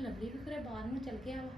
ਲੱਭੀ ਵੀ ਖਰੇ ਬਾਹਰ ਨੂੰ ਚਲ ਗਿਆ ਵਾ।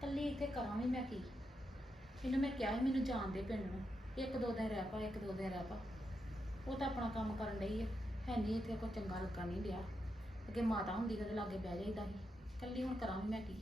ਕੱਲੀ ਇੱਥੇ ਕਰਾਂ ਵੀ ਮੈਂ ਕੀ। ਇਹਨੂੰ ਮੈਂ ਕਿਹਾ ਸੀ ਮੈਨੂੰ ਜਾਣ ਦੇ ਪਿੰਡ ਨੂੰ ਇੱਕ ਦੋ ਦਿਨ ਰਹਿ ਪਾ ਇੱਕ ਦੋ ਦਿਨ ਰਹਿ ਪਾ। ਉਹ ਤਾਂ ਆਪਣਾ ਕੰਮ ਕਰਨ ਡਈ ਆ। ਹੈ ਨਹੀਂ ਇੱਥੇ ਕੋਈ ਚੰਗਾ ਲੱਗਾ ਨਹੀਂ ਡਿਆ ਅੱਗੇ ਮਾਤਾ ਹੁੰਦੀ ਕਦੇ ਲਾਗੇ ਬਹਿ ਜਾਈਦਾ ਸੀ। ਕੱਲੀ ਹੁਣ ਕਰਾਂ ਵੀ ਮੈਂ ਕੀ।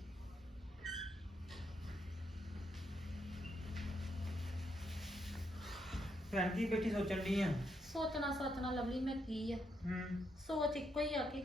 ਭੈਣ ਕੀ ਬੈਠੀ ਸੋਚਣ ਦੀ ਆ। ਸੋਚਣਾ ਸੋਚਣਾ ਲਵਲੀ ਮੈਂ ਕੀ ਆ। ਹੂੰ। ਸੋਚ ਇੱਕੋ ਹੀ ਆ ਕਿ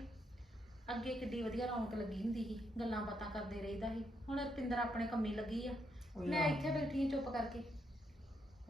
ਅੱਗੇ ਕਿੱਡੀ ਵਧੀਆ ਰੌਣਕ ਲੱਗੀ ਹੁੰਦੀ ਸੀ ਗੱਲਾਂ ਬਾਤਾਂ ਕਰਦੇ ਰਹੀਦਾ ਸੀ। ਹੁਣ ਰਪਿੰਦਰ ਆਪਣੇ ਕੰਮੀ ਲੱਗੀ ਆ। ਉਹ ਮੈਂ ਯਾਰ। ਇੱਥੇ ਬੈਠੀ ਆ ਚੁੱਪ ਕਰਕੇ।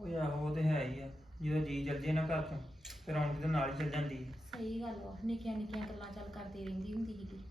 ਉਹ ਆਹੋ ਉਹ ਤੇ ਹੈ ਹੀ ਆ ਜਦੋਂ ਜੀ ਚੱਲ ਜੇ ਨਾ ਘਰ ਤੋਂ ਫਿਰ ਆਉਣ ਦੇ ਨਾਲ ਹੀ ਚੱਲ ਜਾਂਦੀ ਆ। ਸਹੀ ਗੱਲ ਵਾ ਨਿੱਕੀਆਂ ਨਿੱਕੀਆਂ ਗੱਲਾਂ ਚੱਲ ਕਰਦੀ ਰਹਿੰਦੀ ਹੁੰਦੀ ਸੀਗੀ।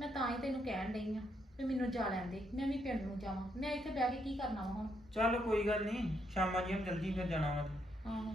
ਮੈਂ ਤਾਂ ਹੀ ਤੈਨੂੰ ਕਹਿਣ ਡਈ ਆ ਵੀ ਮੈਨੂੰ ਜਾ ਲੈਣ ਦੇ ਮੈਂ ਵੀ ਪਿੰਡ ਨੂੰ ਜਾਵਾਂ। ਮੈਂ ਇੱਥੇ ਬਹਿ ਕੇ ਕੀ ਕਰਨਾ ਵਾ ਹੁਣ? ਚੱਲ ਕੋਈ ਗੱਲ ਨਹੀਂ ਸ਼ਾਮਾਂ ਜੀ ਜਲਦੀ ਫਿਰ ਜਾਣਾ ਵਾ ਆਹੋ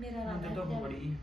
ਮੇਰਾ ਹੁਣ ਤੇ ਰਾਤ ਧੁੱਪ ਬੜੀ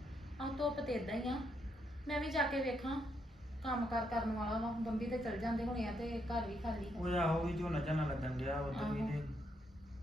ਆਹ ਧੁੱਪ ਤੇ ਇਦਾਂ ਹੀ ਆ। ਮੈਂ ਵੀ ਜਾ ਕੇ ਵੇਖਾਂ। ਕੰਮ ਕਾਰ ਕਰਨ ਵਾਲਾ ਵਾ ਬੰਬੀ ਤੇ ਚਲ ਜਾਂਦੇ ਹੋਣੇ ਆ ਤੇ ਘਰ ਵੀ ਖਾਲੀ ਉਹ ਆਹੋ ਵੀ ਝੋਨਾ ਝਾਨਾ ਲੱਗਣ ਡਿਆ ਉਧਰ ਵੀ ਆਹੋ। ਤੇ।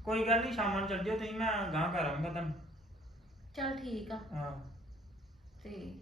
ਕੋਈ ਗੱਲ ਨਹੀਂ ਸ਼ਾਮਾਂ ਨੂੰ ਚੱਲ ਜਿਓ ਤੁਸੀਂ ਮੈਂ ਗਾਂ ਕਰ ਆਉਂਗਾ ਤੁਹਾਨੂੰ। ਚੱਲ ਠੀਕ ਆ। ਹਾਂ। ਤੇ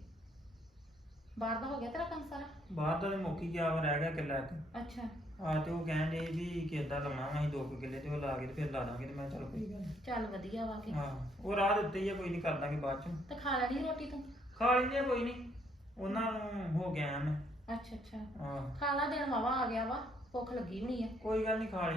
ਬਾਹਰ ਦਾ ਹੋ ਗਿਆ ਤੇਰਾ ਕੰਮ ਸਾਰਾ? ਬਾਹਰ ਦਾ ਤੇ ਮੁੱਕੀ ਗਿਆ ਵਾ ਰਹਿ ਗਿਆ ਕਿੱਲਾ ਇੱਕ। ਅੱਛਾ। ਆ ਤੇ ਉਹ ਕਹਿਣ ਦੇ ਵੀ ਕਿੱਦਾਂ ਲਾਉਣਾ ਵਾ ਅਸੀਂ ਦੋ ਕੁ ਕਿੱਲੇ ਤੇ ਉਹ ਲਾ ਕੇ ਤੇ ਫਿਰ ਲਾ ਦਾਂਗੇ ਤੇ ਮੈਂ ਕਿਹਾ ਚੱਲ ਕੋਈ ਗੱਲ ਨੀ। ਚੱਲ ਵਧੀਆ ਵਾ ਕੇ ਹਾਂ ਉਹ ਰਾਹ ਦਿੱਤੇ ਹੀ ਆ ਕੋਈ ਨਹੀਂ ਕਰ ਦਾਂਗੇ ਬਾਅਦ ਚ। ਤੇ ਖਾ ਲੈਣੀ ਰੋਟੀ ਤੂੰ? ਖਾ ਲੈਂਦੇ ਆ ਕੋਈ ਨਹੀਂ ਉਹਨਾਂ ਨੂੰ ਹੋ ਗਿਆ ਮੈਂ ਅੱਛਾ ਅੱਛਾ। ਹਾਂ ਖਾ ਲਾ ਦਿਨ ਵਾਵਾ ਆ ਗਿਆ ਵਾ ਭੁੱਖ ਲੱਗੀ ਹੋਣੀ ਆ। ਕੋਈ ਗੱਲ ਨਹੀਂ ਖਾ ਆ।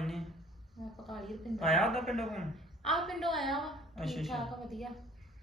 ਮੈਂ ਪਕਾ ਲਈ ਰੁਪਿੰਦਰ ਆਇਆ ਉਹਦਾ ਪਿੰਡੋਂ ਫੋਨ ਆਹ ਪਿੰਡੋਂ ਆਇਆ ਵਾ ਅੱਛਾ, ਠੀਕ ਠਾਕ ਅੱਛਾ। ਵਧੀਆ।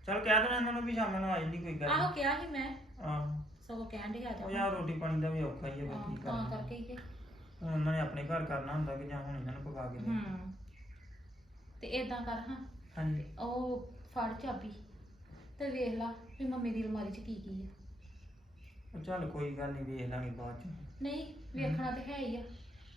ਚੱਲ ਕਹਿ ਦੇਣਾ ਇਹਨਾਂ ਨੂੰ ਵੀ ਸ਼ਾਮ ਨੂੰ ਆ ਜਾਂਦੀ ਕੋਈ ਗੱਲ ਆਹੋ। ਕਿਹਾ ਸੀ ਮੈਂ। ਆਹੋ। ਸਗੋਂ ਕਹਿਣ ਡਈ ਆ ਉਹ ਜਾ। ਯਾਰ ਰੋਟੀ ਪਾਣੀ ਦਾ ਵੀ ਔਖਾ ਹੀ ਹੈ ਫਿਰ ਕੀ ਤਾਂ ਕਰਨਾ। ਕਰਕੇ ਹੀ ਕਿ ਹੁਣ ਉਹਨਾਂ ਨੇ ਆਪਣੇ ਘਰ ਕਰਨਾ ਹੁੰਦਾ ਕਿ ਜਾਂ ਹੁਣ ਇਹਨਾਂ ਨੂੰ ਪਕਾ ਕੇ ਦੇ। ਹੂੰ। ਤੇ ਇਦਾਂ ਕਰ ਹਾਂ। ਹਾਂਜੀ। ਉਹ ਫੜ ਚਾਬੀ ਤੇ ਵੇਖ ਲਾ ਵੀ ਮੰਮੀ ਦੀ ਅਲਮਾਰੀ 'ਚ ਕੀ ਕੀ ਆ। ਉਹ ਚੱਲ ਕੋਈ ਗੱਲ ਨਹੀਂ ਵੇਖ ਲਾਂਗੇ ਬਾਅਦ ਚ। ਨਹੀਂ ਵੇਖਣਾ ਤੇ ਹੈ ਹੀ ਆ।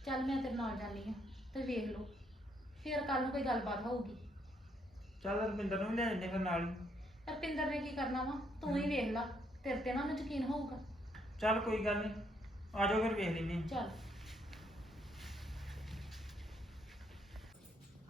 ਚੱਲ ਮੈਂ ਤੇਰੇ ਨਾਲ ਜਾਣੀ ਆ ਤੇ ਵੇਖ ਲਓ। ਫਿਰ ਕੱਲ ਨੂੰ ਕੋਈ ਗੱਲਬਾਤ ਹੋਊਗੀ। ਚੱਲ ਰਵਿੰਦਰ ਨੂੰ ਵੀ ਲੈ ਜਾਂਦੇ ਫਿਰ ਨਾਲ ਹੀ। ਰਪਿੰਦਰ ਨੇ ਕੀ ਕਰਨਾ ਵਾ? ਤੂੰ ਹੀ ਵੇਖ ਲਾ ਤੇਰੇ ਤੇ ਨਾ ਉਹਨੂੰ ਯਕੀਨ ਹੋਊਗਾ। ਚੱਲ ਕੋਈ ਗੱਲ ਨਹੀਂ ਆ ਜਾਓ ਫਿਰ ਵੇਖ ਲੈਂਦੇ ਹਾਂ। ਚੱਲ।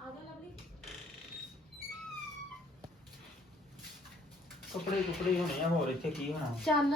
ਆ ਜਾ ਲਵਲੀ। ਕੱਪੜੇ ਕੁਪੜੇ ਹੋਣੇ ਆ ਹੋਰ ਇੱਥੇ ਕੀ ਹੋਣਾ? ਚੱਲ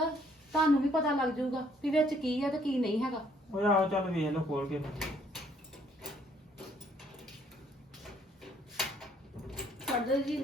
ਤੁਹਾਨੂੰ ਵੀ ਪਤਾ ਲੱਗ ਜਾਊਗਾ ਵੀ ਵਿੱਚ ਕੀ ਆ ਤੇ ਕੀ ਨਹੀਂ ਹੈਗਾ। ਉਹ ਆਓ ਚੱਲ ਵੇਖ ਲਓ ਖੋਲ ਕੇ ਜੀ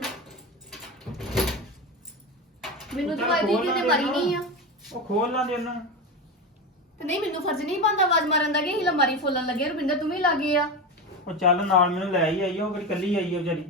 ਮੈਨੂੰ ਤਾਂ ਖੋਲ ਕਿਤੇ ਲੈਂਦੇ ਮਾਰੀ ਨਾ। ਨਹੀਂ ਆ। ਉਹ ਖੋਲ ਲਾਂਦੇ ਉਹਨੂੰ ਤੇ ਨਹੀਂ ਮੈਨੂੰ ਫਰਜ਼ ਨਹੀਂ ਬੰਦਾ ਆਵਾਜ਼ ਮਾਰਨ ਦਾ ਕਿ ਅਸੀਂ ਲਮਾਰੀ ਫੋਲਣ ਲੱਗੇ ਰੁਪਿੰਦਰ ਤੂੰ ਵੀ ਲੱਗੇ ਆ ਉਹ ਚੱਲ ਨਾਲ ਮੈਨੂੰ ਲੈ ਹੀ ਆਈ ਆ, ਉਹ ਕਿਹੜੀ ਕੱਲੀ ਆਈ ਆ ਵਿਚਾਰੀ।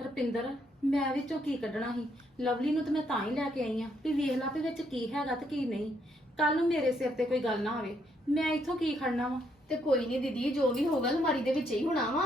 ਰਪਿੰਦਰ ਮੈਂ ਵਿੱਚੋਂ ਕੀ ਕੱਢਣਾ ਸੀ? ਲਵਲੀ ਨੂੰ ਤਾਂ ਮੈਂ ਤਾਂ ਹੀ ਲੈ ਕੇ ਆਈ ਆ ਵੀ ਵੇਖ ਲਾ ਵੀ ਵਿੱਚ ਕੀ ਹੈਗਾ ਤੇ ਕੀ ਨਹੀਂ। ਕੱਲ ਨੂੰ ਮੇਰੇ ਸਿਰ ਤੇ ਕੋਈ ਗੱਲ ਨਾ ਹੋਵੇ ਮੈਂ ਇੱਥੋਂ ਕੀ ਖੜਨਾ ਵਾ? ਤੇ ਕੋਈ ਨਹੀਂ ਦੀਦੀ ਜੋ ਵੀ ਹੋਗਾ ਲਮਾਰੀ ਦੇ ਵਿੱਚ ਹੀ ਹੋਣਾ ਵਾ।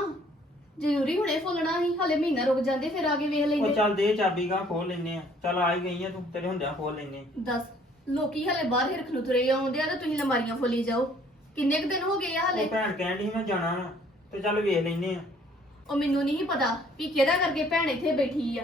ਜ਼ਰੂਰੀ ਹੁਣੇ ਫੋਲਣਾ ਸੀ ਹਲੇ ਮਹੀਨਾ ਰੁਕ ਜਾਂਦੇ ਫਿਰ ਆ ਕੇ ਵੇਖ ਉਹ ਲੈਂਦੇ ਚੱਲ ਦੇ ਚਾਬੀ ਗਾਂ ਖੋਲ ਲੈਨੇ ਆ। ਚੱਲ ਆ ਹੀ ਗਈ ਆ ਤੂੰ ਤੇਰੇ ਹੁੰਦਿਆਂ ਖੋਲ ਲੈਨੇ ਆ। ਦੱਸ ਲੋਕੀ ਹਲੇ ਬਾਹਰ ਹਿਰਖ ਨੂੰ ਤੁਰੇ ਆਉਂਦੇ ਆ ਤੇ ਤੁਸੀਂ ਲਮਾਰੀਆਂ ਫੋਲੀ ਜਾਓ। ਕਿੰਨੇ ਕੁ ਦਿਨ ਹੋ ਗਏ ਆ ਹਲੇ? ਉਹ ਭੈਣ ਕਹਿਣ ਡਈ ਸੀ ਮੈਂ ਜਾਣਾ ਵਾ ਤੇ ਚੱਲ ਵੇਖ ਲੈਨੇ ਆ। ਉਹ ਮੈਨੂੰ ਨਹੀਂ ਪਤਾ ਵੀ ਕਿਹਦਾ ਕਰਕੇ ਭੈਣ ਇੱਥੇ ਬੈਠੀ ਆ।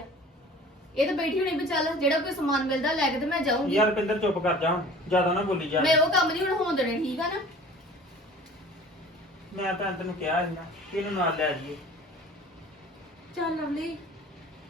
ਇਹ ਤਾਂ ਬੈਠੀ ਹੋਣੀ ਵੀ ਚੱਲ ਜਿਹੜਾ ਕੋਈ ਸਮਾਨ ਮਿਲਦਾ ਲੈ ਕੇ ਤੇ ਮੈਂ ਜਾਊਂਗੀ। ਯਾਰ ਰੁਪਿੰਦਰ ਚੁੱਪ ਕਰ ਜਾ ਜ਼ਿਆਦਾ ਨਾ ਬੋਲੀ ਜਾ। ਮੈਂ ਉਹ ਕੰਮ ਨਹੀਂ ਹੁਣ ਹੋਣ ਦੇਣਾ ਠੀਕ ਆ ਨਾ? ਮੈਂ ਤਾਂ ਤੈਨੂੰ ਕਿਹਾ ਸੀ ਨਾ ਕਿ ਇਹਨੂੰ ਨਾਲ ਲੈ ਜਾਈਏ। ਚੱਲ ਲਵਲੀ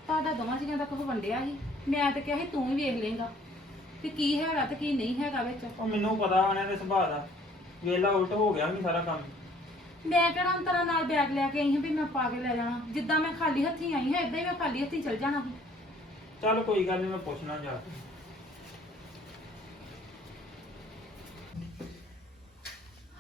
ਤੁਹਾਡਾ ਦੋਵਾਂ ਜੀਆਂ ਦਾ ਕੁਝ ਵੰਡਿਆ ਸੀ। ਮੈਂ ਤਾਂ ਕਿਹਾ ਸੀ ਤੂੰ ਹੀ ਵੇਖ ਲੇਗਾ ਵੀ ਕੀ ਹੈਗਾ ਤੇ ਕੀ ਨਹੀਂ ਹੈਗਾ ਵਿੱਚ। ਉਹ ਮੈਨੂੰ ਪਤਾ ਉਹਨਾਂ ਦੇ ਸੁਭਾਅ ਦਾ। ਵੇਲਾ ਉਲਟ ਹੋ ਗਿਆ ਵੀ ਸਾਰਾ ਕੰਮ। ਮੈਂ ਕਿਹੜਾ ਅੰਤਰਾ ਨਾਲ ਬੈਗ ਲੈ ਕੇ ਆਈ ਹਾਂ ਵੀ ਮੈਂ ਪਾ ਕੇ ਲੈ ਜਾਣਾ ਜਿੱਦਾਂ ਮੈਂ ਖਾਲੀ ਹੱਥੀ ਆਈ ਹਾਂ ਇਦਾਂ ਹੀ ਮੈਂ ਖਾਲੀ ਹੱਥੀ ਚਲ ਜਾਣਾ ਸੀ। ਚੱਲ ਕੋਈ ਗੱਲ ਨਹੀਂ ਮੈਂ ਪੁੱਛਣਾ ਜਾ ਕੇ।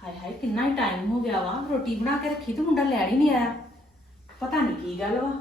ਹਾਏ ਹਾਏ ਕਿੰਨਾ ਹੀ ਟਾਈਮ ਹੋ ਗਿਆ ਵਾ। ਰੋਟੀ ਬਣਾ ਕੇ ਰੱਖੀ ਤੇ ਮੁੰਡਾ ਲੈਣ ਹੀ ਨਹੀਂ ਆਇਆ। ਪਤਾ ਨਹੀਂ ਕੀ ਗੱਲ ਵਾ।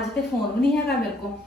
ਅੱਜ ਤੇ ਫੋਨ ਵੀ ਨਹੀਂ ਹੈਗਾ ਮੇਰੇ ਕੋਲ।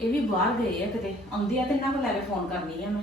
ਇਹ ਵੀ ਬਾਹਰ ਗਏ ਆ ਕਿਤੇ। ਆਉਂਦੀ ਆ ਤੇ ਇਹਨਾਂ ਕੋਲ ਲੈ ਕੇ ਫੋਨ ਕਰਨੀ ਆ ਮੈਂ।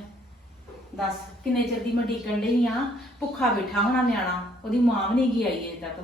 ਦੱਸ ਕਿੰਨੇ ਚਿਰ ਦੀ ਮੈਂ ਡੀਕਣ ਡਈ ਆ? ਭੁੱਖਾ ਬੈਠਾ ਹੋਣਾ ਨਿਆਣਾ। ਉਹਦੀ ਮਾਂ ਵੀ ਨਹੀਂ ਗਈ ਆਈ ਅਜੇ ਤੱਕ।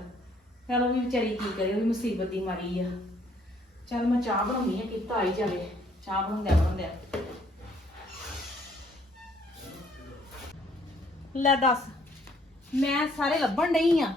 ਚਲ ਉਹ ਵੀ ਵਿਚਾਰੀ ਕੀ ਕਰੇ ਉਹ ਵੀ ਮੁਸੀਬਤ ਦੀ ਮਾਰੀ ਆ। ਚਲ ਮੈਂ ਚਾਹ ਬਣਾਉਣੀ ਆ ਕਿਤਾ ਆਈ ਜਾਵੇ। ਚਾਹ ਬਣਾਉਂਦਿਆਂ ਬਣਾਉਂਦਿਆਂ। ਲੈ ਦੱਸ ਮੈਂ ਸਾਰੇ ਲੱਭਣ ਡਈ ਆ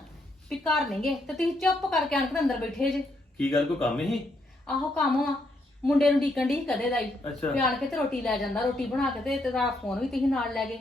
ਵੀ ਘਰ ਨਹੀਂਗੇ ਤੇ ਤੁਸੀਂ ਚੁੱਪ ਕਰਕੇ ਆਣ ਕੇ ਅੰਦਰ ਬੈਠੇ ਜੇ। ਕੀ ਗੱਲ ਕੋਈ ਕੰਮ ਹੀ ਆਹੋ ਕੰਮ ਆ। ਮੁੰਡੇ ਨੂੰ ਡੀਕਣ ਦੀ ਕਦੇ ਦਾ ਹੀ ਅੱਛਾ ਆਣ ਕੇ ਤੇ ਰੋਟੀ ਲੈ ਜਾਂਦਾ ਰੋਟੀ ਬਣਾ ਕੇ ਤੇ ਤੇਰਾ ਫੋਨ ਵੀ ਤੁਸੀਂ ਨਾਲ ਲੈ ਗਏ।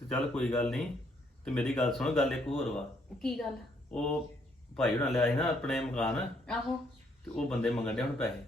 ਤੇ ਚੱਲ ਕੋਈ ਗੱਲ ਨਹੀਂ ਤੇ ਮੇਰੀ ਗੱਲ ਸੁਣੋ ਗੱਲ ਇੱਕ ਹੋਰ ਵਾ। ਕੀ ਗੱਲ? ਉਹ ਭਾਈ ਹੁਣਾਂ ਲਿਆ ਸੀ ਨਾ ਆਪਣੇ ਮਕਾਨ। ਆਹੋ। ਤੇ ਉਹ ਬੰਦੇ ਮੰਗਣ ਡਿਆ ਹੁਣ ਪੈਸੇ।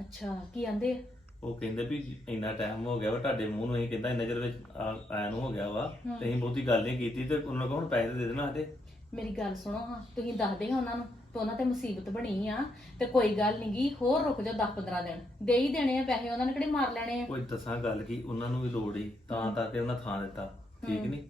ਅੱਛਾ ਕੀ ਆਂਦੇ ਉਹ ਕਹਿੰਦੇ ਵੀ ਇੰਨਾ ਟਾਈਮ ਹੋ ਗਿਆ ਵਾ ਤੁਹਾਡੇ ਮੂੰਹ ਨੂੰ ਇਹ ਕਹਿੰਦਾ ਇੰਨਾ ਚਿਰ ਵਿੱਚ ਆ- ਆਇਆ ਨੂੰ ਹੋ ਗਿਆ ਵਾ। ਤੇ ਅਸੀਂ ਬਹੁਤੀ ਗੱਲ ਨਹੀਂ ਕੀਤੀ ਤੇ ਉਹਨਾਂ ਕੋਲ ਹੁਣ ਪੈਸੇ ਦੇ ਦੇਣਾ ਸਾਡੇ। ਮੇਰੀ ਗੱਲ ਸੁਣੋ ਹਾਂ ਤੁਸੀਂ ਦੱਸਦੇ ਹੋ ਉਹਨਾਂ ਨੂੰ। ਤੇ ਉਹਨਾਂ ਤੇ ਮੁਸੀਬਤ ਬਣੀ ਆ ਤੇ ਕੋਈ ਗੱਲ ਨੀ ਗੀ ਹੋਰ ਰੁਕ ਜਾਓ 10 15 ਦਿਨ। ਦੇ ਹੀ ਦੇਣੇ ਆ ਪੈਸੇ ਉਹਨਾਂ ਨੇ ਕਿਹੜੇ ਮਾਰ ਲੈਣੇ ਆ? ਕੋਈ ਦੱਸਾਂ ਗੱਲ ਕੀ ਉਹਨਾਂ ਨੂੰ ਵੀ ਲੋੜ ਹੀ ਤਾਂ ਤਾਂ ਕਿ ਉਹਨਾਂ ਥਾਂ ਦਿੱਤਾ ਠੀਕ ਨਹੀਂ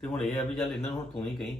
ਤੇ ਹੁਣ ਇਹ ਆ ਵੀ ਚੱਲ ਇਹਨਾਂ ਨੂੰ ਹੁਣ ਤੂੰ ਹੀ ਕਹੀਂ।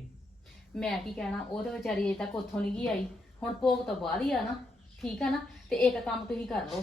ਮੈਂ ਕੀ ਕਹਿਣਾ ਉਹ ਤੇ ਵਿਚਾਰੀ ਅਜੇ ਤੱਕ ਉੱਥੋਂ ਨਹੀਂ ਗਈ ਆਈ। ਹੁਣ ਭੋਗ ਤੋਂ ਬਾਅਦ ਹੀ ਆ ਨਾ ਠੀਕ ਆ ਨਾ? ਤੇ ਇੱਕ ਕੰਮ ਤੁਸੀਂ ਕਰ ਲਓ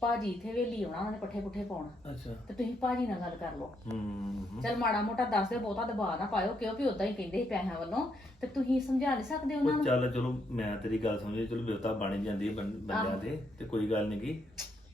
ਭਾਜੀ ਇੱਥੇ ਵੇਲੀ ਆਉਣਾ ਉਹਨਾਂ ਪੱਠੇ ਪੁੱਠੇ ਪਾਉਣਾ। ਅੱਛਾ। ਤੇ ਤੁਸੀਂ ਭਾਜੀ ਨਾਲ ਗੱਲ ਕਰ ਲਓ। ਹੂੰ। ਚਲ ਮਾੜਾ ਮੋਟਾ ਦੱਸ ਦੇ ਬਹੁਤਾ ਦਬਾਅ ਨਾ ਪਾਇਓ ਕਿਉਂਕਿ ਉਦਾਂ ਹੀ ਕਹਿੰਦੇ ਸੀ ਪੈਸਿਆਂ ਵੱਲੋਂ। ਤੇ ਤੁਸੀਂ ਸਮਝਾ ਨਹੀਂ ਸਕਦੇ ਉਹਨਾਂ ਉਹ ਨੂੰ ਚੱਲ ਚਲੋ ਮੈਂ ਤੇਰੀ ਗੱਲ ਸਮਝੀ ਚਲੋ ਬਿਰਤਾ ਬਣ ਜਾਂਦੀ ਹੈ ਬੰ- ਬੰਦਿਆਂ ਦੇ ਤੇ ਕੋਈ ਗੱਲ ਨਹੀਂ ਗੀ।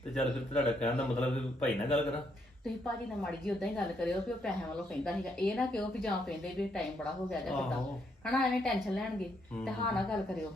ਤੇ ਚੱਲ ਫਿਰ ਤੁਹਾਡਾ ਕਹਿਣ ਦਾ ਮਤਲਬ ਵੀ ਭਾਈ ਨਾਲ ਗੱਲ ਕਰਾਂ। ਤੁਸੀਂ ਭਾਜੀ ਨਾਲ ਮਾੜੀ ਜੀ ਉਦਾਂ ਹੀ ਗੱਲ ਕਰਿਓ ਵੀ ਉਹ ਪੈਸਿਆਂ ਵੱਲੋਂ ਕਹਿੰਦਾ ਸੀਗਾ। ਇਹ ਨਾ ਕਿਉਂ ਵੀ ਜਾਂ ਕਹਿੰਦੇ ਵੀ ਟਾਈਮ ਬੜਾ ਹੋ ਗਿਆ ਜਾਂ ਕਿੱਦਾਂ। ਆਹੋ। ਹਨਾ ਐਵੇਂ ਟੈਨਸ਼ਨ ਲੈਣਗੇ। ਤੇ ਹਾਂ ਨਾ ਗੱਲ ਕਰਿਓ।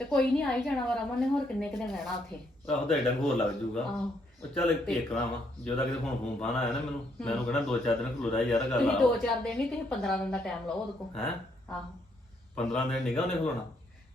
ਤੇ ਕੋਈ ਨਹੀਂ ਆਈ ਜਾਣਾ ਵਾ ਰਮਨ ਨੇ ਹੋਰ ਕਿੰਨੇ ਕੁ ਦਿਨ ਰਹਿਣਾ ਉੱਥੇ? ਆਹੋ ਤਾਂ ਡੰਗ ਹੋਰ ਲੱਗ ਜਾਊਗਾ। ਆਹੋ। ਉਹ ਚੱਲ ਦੇਖਣਾ ਵਾ ਜਦੋਂ ਕਿਤੇ ਹੁਣ ਫੋਨ ਫਾਨ ਆਇਆ ਨਾ ਮੈਨੂੰ ਮੈਂ ਉਹਨੂੰ ਕਹਿਣਾ ਦੋ ਚਾਰ ਦਿਨ ਖਲੋ ਜਾ ਯਾਰ ਗੱਲ ਤੁਸੀਂ ਆ। ਦੋ ਚਾਰ ਦਿਨ ਨਹੀਂ ਤੁਸੀਂ 15 ਦਿਨ ਦਾ ਟਾਈਮ ਲਓ ਉਹਦੇ ਕੋਲ। ਹੈ? ਆਹੋ। 15 ਦਿਨ ਨਿਗਾ ਉਹਨੇ ਖਲੋਣਾ?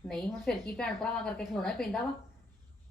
ਨਹੀਂ ਹੁਣ ਫਿਰ ਕੀ ਭੈਣ ਭਰਾਵਾਂ ਕਰਕੇ ਖਲੋਣਾ ਹੀ ਪੈਂਦਾ ਵਾ।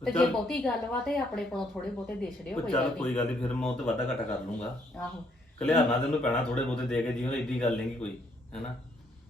ਤੇ ਜੇ ਚੱਲ- ਬਹੁਤੀ ਗੱਲ ਵਾ ਤੇ ਆਪਣੇ ਕੋਲੋਂ ਥੋੜੇ ਬਹੁਤੇ ਦੇ ਛੜਿਓ ਉਹ ਕੋਈ ਚੱਲ ਗੱਲ ਕੋਈ ਗੱਲ ਨਹੀਂ ਫਿਰ ਮੈਂ ਉਹ ਤੇ ਵਾਧਾ ਘਾਟਾ ਕਰ ਲੂੰਗਾ। ਆਹੋ। ਕਲਿਆਣਾ ਤੈਨੂੰ ਪੈਣਾ ਥੋੜੇ ਬਹੁਤੇ ਦੇ ਕੇ ਜਿਵੇਂ ਏਡੀ ਗੱਲ ਨਹੀਂ ਕੋਈ ਹੈਨਾ?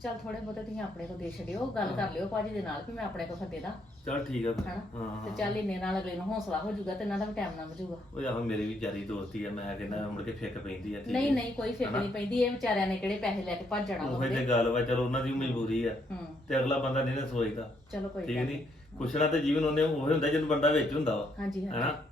ਚੱਲ ਥੋੜੇ ਬਹੁਤੇ ਤੁਸੀਂ ਆਪਣੇ ਕੋਲ ਦੇ ਛੜਿਓ ਗੱਲ ਕਰ ਲਿਓ ਭਾਜੀ ਦੇ ਨਾਲ ਵੀ ਮੈਂ ਆਪਣੇ ਕੋਲ ਖੱਦੇ ਦਾ। ਚੱਲ ਠੀਕ ਆ ਫਿਰ। ਹਨਾ? ਹਾਂ ਤੇ ਚੱਲ ਇੰਨੇ ਨਾਲ ਅਗਲੇ ਨੂੰ ਹੌਸਲਾ ਹੋ ਜਾਊਗਾ ਤੇ ਇਹਨਾਂ ਦਾ ਵੀ ਟਾਈਮ ਲੰਘ ਜਾਊਗਾ। ਉਹ ਆਹੋ ਮੇਰੀ ਵੀ ਜਾਰੀ ਦੋਸਤੀ ਆ ਮੈਂ ਕਹਿੰਦਾ ਮੁੜ ਕੇ ਫਿੱਕ ਪੈਂਦੀ ਆ ਠੀਕ ਨਹੀਂ। ਨਹੀਂ ਕੋਈ ਫਿਕਰ ਨਹੀਂ ਪੈਂਦੀ ਇਹ ਵਿਚਾਰਿਆਂ ਨੇ ਕਿਹੜੇ ਪੈਸੇ ਲੈ ਕੇ ਭੱਜ ਜਾਣਾ ਉਹੀ ਉਹਦੇ। ਤੇ ਗੱਲ ਵਾ ਚਲੋ ਉਹਨਾਂ ਦੀ ਮਜਬੂਰੀ ਆ। ਹੂੰ। ਤੇ ਅਗਲਾ ਬੰਦਾ ਨਹੀਂ ਨਾ ਸੋਚਦਾ। ਚਲੋ ਕੋਈ ਠੀਕ ਗੱਲ ਨਹੀਂ। ਕੁਛਣਾ ਤੇ ਜੀਵਨ ਉਹਨੇ ਉਹ ਹੁੰਦਾ ਜਦੋਂ ਬੰਦਾ ਵਿੱਚ ਹੁੰਦਾ ਵਾ। ਹਾਂਜੀ ਹਾਂਜੀ। ਹੈਨਾ?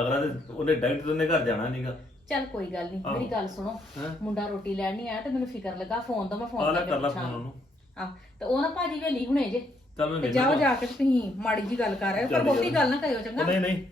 ਅਗਲਾ ਤੇ ਉਹਨੇ ਡਾਇਰੈਕਟ ਉਹਨੇ ਘਰ ਜਾਣਾ ਨਹੀਂਗਾ ਚੱਲ ਕੋਈ ਗੱਲ ਨਹੀਂ ਮੇਰੀ ਗੱਲ ਸੁਣੋ। ਹੈਂ? ਮੁੰਡਾ ਰੋਟੀ ਲੈਣ ਨਹੀਂ ਆਇਆ ਤੇ ਮੈਨੂੰ ਫਿਕਰ ਲੱਗਾ ਫੋਨ ਤੋਂ ਮੈਂ ਆ ਫੋਨ ਲੈ ਕਰ ਲਾ ਪੁੱਛਾਂ। ਫੋਨ ਉਹਨੂੰ। ਆ ਤੇ ਉਹ ਨਾ ਭਾਜੀ ਵੇਲੀ ਹੁਣੇ ਜੇ। ਮੈਂ ਤੇ ਜਾਓ ਜਾ ਕੇ ਤੇ ਤੁਸੀਂ ਮਾੜੀ ਜੀ ਗੱਲ ਕਰ ਰਹੇ ਪਰ ਚੱਲ ਬਹੁਤੀ। ਗੱਲ ਨਾ ਕਰਿਓ ਚੰਗਾ? ਨਹੀਂ ਨਹੀਂ।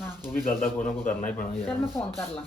ਹਾਂ। ਉਹ ਵੀ ਗੱਲ ਦਾ ਕੋਈ ਨਾ ਕੋਈ ਕਰਨਾ ਹੀ ਪੈਣਾ ਚੱਲ ਯਾਰ ਮੈਂ ਫੋਨ ਕਰ ਲਾਂ।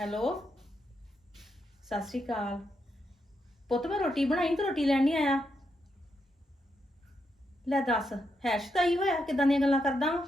ਹੈਲੋ? ਸਤਿ ਸ਼੍ਰੀ ਅਕਾਲ। ਪੁੱਤ ਮੈਂ ਰੋਟੀ ਬਣਾਈ ਤੇ ਰੋਟੀ ਲੈਣ ਨਹੀਂ ਆਇਆ। ਲੈ ਦੱਸ ਹੈਸ਼ ਤਾਂ ਹੀ ਹੋਇਆ ਕਿਦਾਂ ਦੀਆਂ ਗੱਲਾਂ ਕਰਦਾ ਵਾਂ?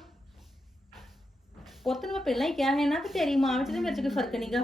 ਪੁੱਤ ਨੂੰ ਮੈਂ ਪਹਿਲਾਂ ਹੀ ਕਿਹਾ ਹੈ ਨਾ ਕਿ ਤੇਰੀ ਮਾਂ ਵਿੱਚ ਤੇ ਮੇਰੇ 'ਚ ਕੋਈ ਫ਼ਰਕ ਨਹੀਂਗਾ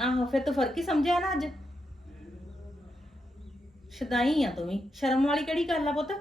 ਆਹੋ, ਫਿਰ ਤੂੰ ਫ਼ਰਕ ਹੀ ਸਮਝਿਆ ਨਾ ਅੱਜ? ਸ਼ਦਾਈ ਆ ਤੂੰ ਵੀ। ਸ਼ਰਮ ਵਾਲੀ ਕਿਹੜੀ ਗੱਲ ਆ ਪੁੱਤ?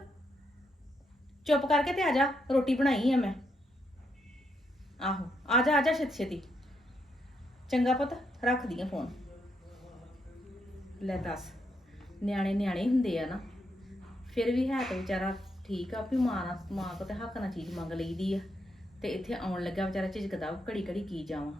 ਚੁੱਪ ਕਰਕੇ ਤੇ ਆ ਜਾ, ਰੋਟੀ ਬਣਾਈ ਆ ਮੈਂ। ਆਹੋ, ਆ ਜਾ ਆ ਜਾ ਛੇਤੀ ਛੇਤੀ। ਚੰਗਾ ਪੁੱਤ ਰੱਖਦੀ ਆ ਫੋਨ। ਲੈ ਦੱਸ, ਨਿਆਣੇ ਨਿਆਣੇ ਹੁੰਦੇ ਆ ਨਾ। ਫਿਰ ਵੀ ਹੈ ਤੇ ਵਿਚਾਰਾ ਠੀਕ ਆ ਵੀ ਮਾਂ ਨਾਲ ਮਾਂ ਕੋ ਤੇ ਹੱਕ ਨਾਲ ਚੀਜ਼ ਮੰਗ ਲਈਦੀ ਆ। ਤੇ ਇੱਥੇ ਆਉਣ ਲੱਗਾ ਵਿਚਾਰਾ ਝਿਜਕਦਾ ਘੜੀ ਘੜੀ ਕੀ ਜਾਵਾਂ।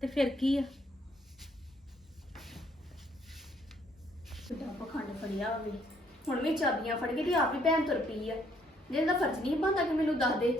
ਤੇ ਫਿਰ ਕੀ ਆ? ਕਿੱਡਾ ਪਖੰਡ ਫੜਿਆ ਹੋਵੇ ਹੁਣ ਵੀ ਚਾਬੀਆਂ ਫੜ ਕੇ ਤੇ ਆਪ ਹੀ ਭੈਣ ਤੁਰ ਪਈ ਆ। ਜਿਹਦਾ ਫਰਜ਼ ਨਹੀਂ ਬਣਦਾ ਕਿ ਮੈਨੂੰ ਦੱਸ ਦੇ।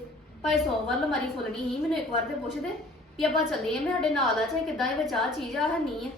ਭਾਈ ਸੌ ਵਾਰ ਲਮਾਰੀ ਫੁੱਲਣੀ ਸੀ, ਮੈਨੂੰ ਇੱਕ ਵਾਰ ਤੇ ਪੁੱਛ ਦੇ ਵੀ ਆਪਾਂ ਚੱਲੇ ਆ, ਮੈਂ ਸਾਡੇ ਨਾਲ ਆ, ਚਾਹੇ ਕਿੱਦਾਂ ਇਹ ਵਿੱਚ ਆਹ ਚੀਜ਼ ਆ ਹੈ ਨਹੀਂ ਆ।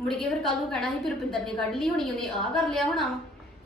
ਮੁੜ ਕੇ ਫਿਰ ਕੱਲ ਨੂੰ ਕਹਿਣਾ ਸੀ ਫਿਰ ਰੁਪਿੰਦਰ ਨੇ ਕੱਢ ਲਈ ਹੋਣੀ, ਉਹਨੇ ਆਹ ਕਰ ਲਿਆ ਹੋਣਾ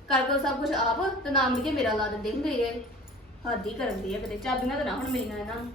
ਕਰ ਕਰਕੇ ਸਭ ਕੁਝ ਆਪ ਤੇ ਨਾ ਮੁੜ ਮੇਰਾ ਲਾ ਦਿੰਦੇ ਹੁੰਦੇ ਰਹੇ। ਹੱਦ ਹੀ ਕਰਨ ਦੀ ਆ ਕਿਤੇ। ਚਾਬੀਆਂ ਤਾਂ ਨਾ ਹੁਣ ਮਿਲਣਾ ਇਹਨਾਂ ਨੂੰ।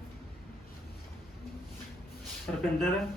ਰੁਪਿੰਦਰ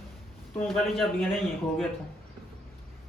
ਤੂੰ ਕਾਲੀ ਚਾਬੀਆਂ ਲਿਆਈਆਂ ਖੋ ਕੇ ਇੱਥੋਂ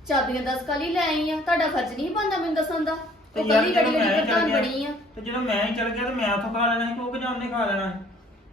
ਚਾਬੀਆਂ ਦੱਸ ਕੱਲ ਲੈ ਆਈ ਆ। ਤੁਹਾਡਾ ਫਰਜ਼ ਨਹੀਂ ਬਣਦਾ ਮੈਨੂੰ ਦੱਸਣ ਦਾ। ਤੇ ਉਹ ਯਾਰ ਕੱਲੀ ਜਦੋਂ ਗੜੀ ਮੈਂ ਗੜੀ ਚੱਲ ਪ੍ਰਧਾਨ ਗਿਆ- ਬਣੀ ਆ। ਤੇ ਜਦੋਂ ਮੈਂ ਹੀ ਚਲ ਗਿਆ ਤੇ ਮੈਂ ਉੱਥੋਂ ਖਾ ਲੈਣਾ ਸੀ ਖੋ ਕੇ ਜਾਂਦੇ ਖਾ ਲੈਣਾ ਸੀ?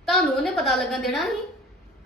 ਤੁਹਾਨੂੰ ਉਹਨੇ ਪਤਾ ਲੱਗਣ ਦੇਣਾ ਸੀ?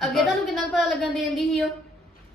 ਅੱਗੇ ਤੁਹਾਨੂੰ ਕਿੰਨਾ ਕੁ ਪਤਾ ਲੱਗਣ ਦੇਂਦੀ ਸੀ ਉਹ?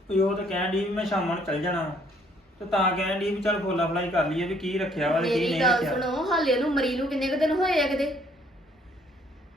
ਕੋਈ ਉਹ ਤਾਂ ਕਹਿਣ ਦੀ ਵੀ ਮੈਂ ਸ਼ਾਮਾਂ ਨੂੰ ਚੱਲ ਜਾਣਾ ਵਾ। ਤੇ ਤਾਂ ਕਹਿਣ ਦੀ ਵੀ ਚੱਲ ਫੋਲਾ ਫਲਾਈ ਕਰ ਲਈਏ ਵੀ ਕੀ ਰੱਖਿਆ ਵਾ ਤੇ ਕੀ ਮੇਰੀ ਨਹੀਂ ਗੱਲ ਰੱਖਿਆ। ਸੁਣੋ ਹਾਲੇ ਨੂੰ ਮਰੀ ਨੂੰ ਕਿੰਨੇ ਕੁ ਦਿਨ ਹੋਏ ਆ ਕਿਤੇ?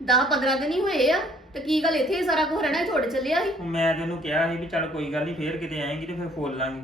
10 15 ਦਿਨ ਹੀ ਹੋਏ ਆ ਤੇ ਕੀ ਗੱਲ ਇੱਥੇ ਹੀ ਸਾਰਾ ਕੁਝ ਰਹਿਣਾ ਛੋੜ ਚੱਲਿਆ ਸੀ? ਉਹ ਮੈਂ ਤੈਨੂੰ ਕਿਹਾ ਸੀ ਵੀ ਚੱਲ ਕੋਈ ਗੱਲ ਨਹੀਂ ਫੇਰ ਕਿਤੇ ਆਏਂਗੀ ਤੇ ਫਿਰ ਫੋਲ ਲਾਂਗੇ।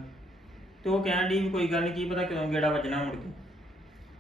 ਤੇ ਉਹ ਕਹਿਣ ਦੀ ਵੀ ਕੋਈ ਗੱਲ ਨਹੀਂ ਕੀ ਪਤਾ ਕਦੋਂ ਗੇੜਾ ਵੱਜਣਾ ਮੁੜ ਕੇ।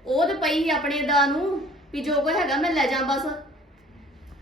ਉਹ ਤੇ ਪਈ ਸੀ ਆਪਣੇ ਦਾ ਨੂੰ ਵੀ ਜੋ ਕੋਈ ਹੈਗਾ ਮੈਂ ਲੈ ਜਾ ਬਸ।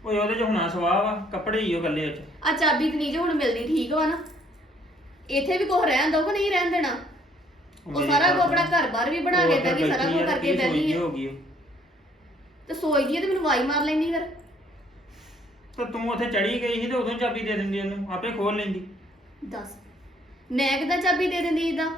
ਓਏ ਉਹਦੇ ਚ ਹੁਣਾ ਸਵਾਹ ਵਾ ਕੱਪੜੇ ਹੀ ਉਹ ਗੱਲੇ ਚ। ਆ ਚਾਬੀ ਤੇ ਨਹੀਂ ਜੇ ਹੁਣ ਮਿਲਦੀ ਠੀਕ ਵਾ ਨਾ। ਇੱਥੇ ਵੀ ਕੁਝ ਰਹਿਣ ਦੋ ਕਿ ਨਹੀਂ ਰਹਿਣ ਦੇਣਾ? ਉਹ ਸਾਰਾ ਕੁਝ ਆਪਣਾ। ਘਰ-ਬਾਰ ਵੀ ਬਣਾ ਕੇ ਗਈ ਸਾਰਾ ਬੈਠੀ ਕੁਝ ਕਰਕੇ ਕੀ ਆ। ਹੋ ਗਈ ਉਹ। ਤੇ ਸੋਚਦੀ ਆ ਤੇ ਮੈਨੂੰ ਵਾਈ ਮਾਰ ਲੈਂਦੀ ਫਿਰ। ਤੇ ਤੂੰ ਉੱਥੇ ਚੜੀ ਗਈ ਸੀ ਤੇ ਉਦੋਂ ਚਾਬੀ ਦੇ ਦਿੰਦੀ ਉਹਨੂੰ ਆਪੇ ਖੋਲ ਲੈਂਦੀ। ਦੱਸ ਮੈਂ ਕਿਦਾਂ ਚਾਬੀ ਦੇ ਦਿੰਦੀ ਇਦਾਂ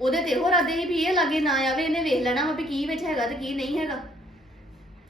ਉਹਦੇ ਤੇ ਹੋਰ ਆਦੇ ਵੀ ਇਹ ਲਾਗੇ ਨਾ ਆਵੇ ਇਹਨੇ ਵੇਖ ਲੈਣਾ ਵਾ ਵੀ ਕੀ ਵਿੱਚ ਹੈਗਾ ਤੇ ਕੀ ਨਹੀਂ ਹੈਗਾ।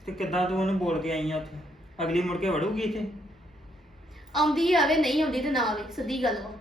ਤੇ ਕਿੱਦਾਂ ਤੂੰ ਉਹਨੂੰ ਬੋਲ ਕੇ ਆਈ ਆ ਉੱਥੇ? ਅਗਲੀ ਮੁੜ ਕੇ ਵੜੂਗੀ ਇੱਥੇ? ਆਉਂਦੀ ਆਵੇ ਨਹੀਂ ਆਉਂਦੀ ਤੇ ਨਾ ਆਵੇ ਸਿੱਧੀ ਗੱਲ ਵਾ।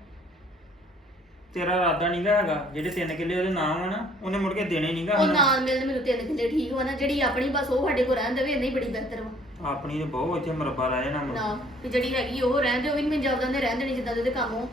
ਤੇਰਾ ਇਰਾਦਾ ਨਹੀਂਗਾ ਹੈਗਾ ਜਿਹੜੇ ਤਿੰਨ ਕਿੱਲੇ ਉਹਦੇ ਨਾਮ ਆ ਨਾ ਉਹਨੇ ਮੁੜ ਕੇ ਦੇਣੇ ਨਹੀਂਗਾ ਉਹ ਨਾਲ ਮਿਲਣ ਮੈਨੂੰ ਤਿੰਨ ਕਿੱਲੇ ਠੀਕ ਵਾ ਨਾ ਜਿਹੜੀ ਆਪਣੀ ਬਸ ਉਹ ਸਾਡੇ ਕੋਲ ਰਹਿਣ ਦੇਵੇ ਇੰਨੀ ਬੜੀ ਬਿਹਤਰ ਵਾ। ਆਪਣੀ ਤੇ ਬਹੁਤ ਇੱਥੇ ਮਰਬਾ ਲਾਇਆ ਨਾ ਮੁੜ ਨਾ ਵੀ ਜਿਹੜੀ ਹੈਗੀ ਉਹ ਰਹਿਣ ਦੇ ਉਹ ਵੀ ਨੀ ਮੈਨੂੰ ਜਾਪਦਾ ਉਹਨੇ ਰਹਿਣ ਦੇਣੀ ਜਿੱਦਾਂ ਦੇ ਉਹਦੇ ਕੰਮ ਉਹ।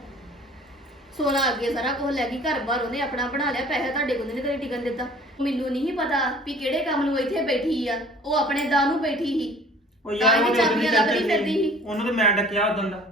ਸੋਨਾ ਅੱਗੇ ਸਾਰਾ ਕੁਝ ਲੈ ਗਈ ਘਰ-ਬਾਰ ਉਹਨੇ ਆਪਣਾ ਬਣਾ ਲਿਆ ਪੈਸੇ ਤੁਹਾਡੇ ਕੋਲ ਨਹੀਂ ਕਦੇ ਟਿਕਣ ਦਿੱਤਾ। ਮੈਨੂੰ ਨਹੀਂ ਪਤਾ ਵੀ ਕਿਹੜੇ ਕੰਮ ਨੂੰ ਇੱਥੇ ਬੈਠੀ ਆ ਉਹ ਆਪਣੇ ਦਾ ਨੂੰ ਬੈਠੀ ਸੀ। ਉਹ ਯਾਰ ਤਾਂ ਹੀ ਉਹ ਤਾਂ ਤੇ ਉਦੋਂ ਦੀ ਚਾਬੀਆਂ tension ਫਿਰਦੀ ਸੀ। ਉਹਨੂੰ ਤੇ ਮੈਂ ਡੱਕਿਆ ਉਦੋਂ ਦਾ।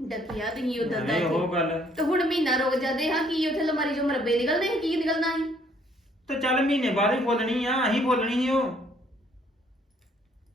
ਡੱਕਿਆ ਤੁਸੀਂ ਉਦੋਂ ਦਾ ਨਹੀਂ ਉਹ ਇੱਥੇ। ਗੱਲ। ਤੇ ਹੁਣ ਮਹੀਨਾ ਰੁਕ ਜਾਂਦੇ ਹਾਂ ਕੀ ਉੱਥੇ ਲਮਾਰੀ ਚੋਂ ਮਰਬੇ ਨਿਕਲਦੇ ਸੀ ਕੀ ਨਿਕਲਣਾ ਸੀ? ਤੇ ਚੱਲ ਮਹੀਨੇ ਬਾਅਦ ਹੀ ਫੁੱਲਣੀ ਆ ਅਸੀਂ ਫੁੱਲਣੀ ਸੀ ਉਹ।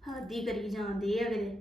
ਹਾਦੀ ਕਰੀ ਜਾਂਦੇ ਆ ਕਿਤੇ।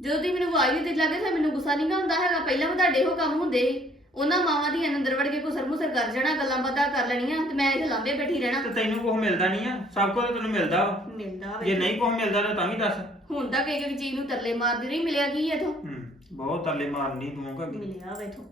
ਜਦੋਂ ਤੁਸੀਂ ਮੈਨੂੰ ਆਵਾਜ਼ ਦੇ ਲੱਗੇ ਫਿਰ ਮੈਨੂੰ ਗੁੱਸਾ ਨਹੀਂ ਹੁੰਦਾ ਹੈਗਾ। ਪਹਿਲਾਂ ਵੀ ਤੁਹਾਡੇ ਇਹੋ ਕੰਮ ਹੁੰਦੇ ਸੀ। ਉਹਨਾਂ ਮਾਵਾਂ ਦੀ ਅੰਦਰ ਵੜ ਕੇ ਕੁਸਰ ਮੁਸਰ ਕਰ ਜਾਣਾ ਗੱਲਾਂ ਬਾਤਾਂ ਕਰ ਲੈਣੀਆਂ ਤੇ ਮੈਂ ਇੱਥੇ ਲਾਂਬੇ ਬੈਠੀ ਰਹਿਣਾ। ਤੇ ਤੈਨੂੰ ਕੁਝ ਮਿਲਦਾ ਨਹੀਂ ਆ। ਸਭ ਕੁਝ ਤੈਨੂੰ ਮਿਲਦਾ ਵਾ। ਮਿਲਦਾ ਜੇ ਵੇ ਨਹੀਂ ਕੁਝ ਮਿਲਦਾ ਤਾਂ ਤਾਂ ਵੀ ਦੱਸ। ਹੁਣ ਤੱਕ ਇੱਕ ਇੱਕ ਚੀਜ਼ ਨੂੰ ਤਰਲੇ ਮਾਰਦੀ ਰਹੀ ਮਿਲਿਆ ਕੀ ਇਥੋਂ? ਹੂੰ ਬਹੁਤ ਤਰਲੇ ਮਾਰਨੀ ਤੂੰ ਕਾ ਮਿਲਿਆ ਵੇ ਇਥੋਂ।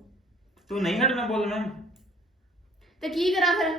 ਤੂੰ ਨਹੀਂ ਹਟਣਾ ਬੋਲਣਾ ਤੇ ਕੀ ਕਰਾਂ ਫਿਰ?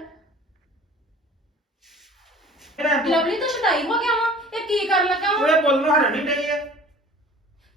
ਤੂੰ ਲਵਲੀ ਤੂੰ ਸ਼ਦਾਈ ਹੋ ਗਿਆ ਵਾ। ਇਹ ਕੀ ਕਰਨ ਲੱਗਾ ਵਾ? ਓਏ ਬੋਲਣਾ ਹਟਣ ਨਹੀਂ ਡਈ ਆ।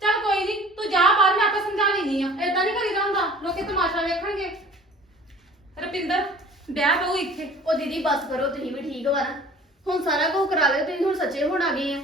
ਚੱਲ ਕੋਈ ਨਹੀਂ ਤੂੰ ਜਾ ਬਾਹਰ ਮੈਂ ਆਪੇ ਸਮਝਾ ਲੈਣੀ ਆ। ਏਦਾਂ ਨਹੀਂ ਕਰੀਦਾ ਹੁੰਦਾ ਲੋਕੀ ਤਮਾਸ਼ਾ ਵੇਖਣਗੇ। ਰਪਿੰਦਰ ਵਿਆਹ ਬਹੁ ਇੱਥੇ। ਉਹ ਦੀਦੀ ਬਸ ਕਰੋ ਤੁਸੀਂ ਵੀ ਠੀਕ ਨਾ। ਹੁਣ ਸਾਰਾ ਕੁਝ ਕਰਾ ਲਿਆ ਤੁਸੀਂ ਹੁਣ ਸੱਚੇ ਹੋਣ ਆ ਗਏ ਆ।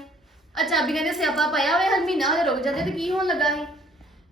ਆ ਚਾਬੀਆਂ ਦੇ ਸਿਆਪਾ ਪਾਇਆ ਹੋਇਆ ਹਰ ਮਹੀਨਾ ਹਲੇ ਰੁਕ ਜਾਂਦੇ ਤੇ ਕੀ ਹੋਣ ਲੱਗਾ ਸੀ?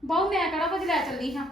ਬਹੁ ਮੈਂ ਕਿਹੜਾ ਕੁਝ ਲੈ ਚੱਲੀ ਹਾਂ?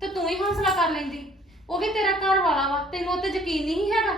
ਤੇ ਤੂੰ ਹੀ ਹੌਸਲਾ ਕਰ ਲੈਂਦੀ। ਉਹ ਵੀ ਤੇਰਾ ਘਰ ਵਾਲਾ ਵਾ ਤੈਨੂੰ ਉਹ ਤੇ ਯਕੀਨ ਨਹੀਂ ਹੈਗਾ?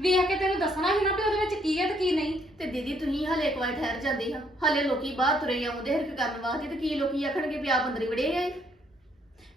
ਵੇਖ ਕੇ ਤੈਨੂੰ ਦੱਸਣਾ ਸੀ ਨਾ ਵੀ ਉਹਦੇ ਵਿੱਚ ਕੀ ਹੈ ਤੇ ਕੀ ਨਹੀਂ। ਤੇ ਦੀਦੀ ਤੁਸੀਂ ਹਲੇ ਇੱਕ ਵਾਰ ਠਹਿਰ ਜਾਂਦੇ ਹਾਂ। ਹਲੇ ਲੋਕੀ ਬਾਹਰ ਤੁਰੇ ਆਉਂਦੇ ਹਰਕ ਕਰਨ ਵਾਸਤੇ ਤੇ ਕੀ ਲੋਕੀ ਆਖਣਗੇ ਵੀ ਆਪ ਅੰਦਰ ਹੀ ਵੜੇ ਆਏ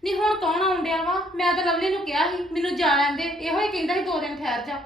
ਨਹੀਂ ਹੁਣ ਕੌਣ ਆਉਣ ਡਿਆ ਵਾ? ਮੈਂ ਤਾਂ ਲਵਲੀ ਨੂੰ ਕਿਹਾ ਸੀ ਮੈਨੂੰ ਜਾ ਲੈਂਦੇ ਇਹੋ ਹੀ ਕਹਿੰਦਾ ਸੀ ਦੋ ਦਿਨ ਠਹਿਰ ਜਾ।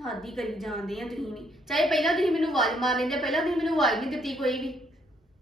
ਹਾਦੀ ਕਰੀ ਜਾਂਦੇ ਆ ਤੁਸੀਂ ਵੀ। ਚਾਹੇ ਪਹਿਲਾਂ ਤੁਸੀਂ ਮੈਨੂੰ ਆਵਾਜ਼ ਮਾਰ ਲੈਂਦੇ ਪਹਿਲਾਂ ਤੁਸੀਂ ਮੈਨੂੰ ਆਵਾਜ਼ ਨਹੀਂ ਦਿੱਤੀ ਕੋਈ ਵੀ।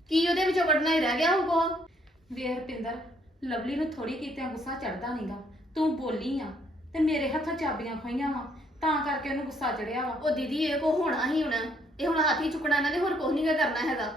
ਕੀ ਉਹਦੇ ਵਿੱਚੋਂ ਕੱਢਣਾ ਹੀ ਰਹਿ ਗਿਆ ਹੋਊਗਾ ਵੇਖ ਰਪਿੰਦਰ ਲਵਲੀ ਨੂੰ ਥੋੜੀ ਕੀਤਿਆਂ ਗੁੱਸਾ ਚੜਦਾ ਨਹੀਂਗਾ ਤੂੰ ਬੋਲੀ ਆ ਤੇ ਮੇਰੇ ਹੱਥੋਂ ਚਾਬੀਆਂ ਖੋਈਆਂ ਵਾ। ਤਾਂ ਕਰਕੇ ਉਹਨੂੰ ਗੁੱਸਾ ਚੜਿਆ ਵਾ। ਉਹ ਦੀਦੀ ਇਹ ਕੋ ਹੋਣਾ ਹੀ ਹੋਣਾ। ਇਹ ਹੁਣ ਹੱਥ ਹੀ ਚੁੱਕਣਾ ਇਹਨਾਂ ਨੇ ਹੋਰ ਕੁਝ ਨਹੀਂ ਕਰਨਾ ਹੈਗਾ।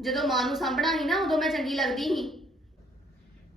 ਜਦੋਂ ਮਾਂ ਨੂੰ ਸਾਂਭਣਾ ਸੀ ਨਾ ਉਦੋਂ ਮੈਂ ਚੰਗੀ ਲੱਗਦੀ ਸੀ।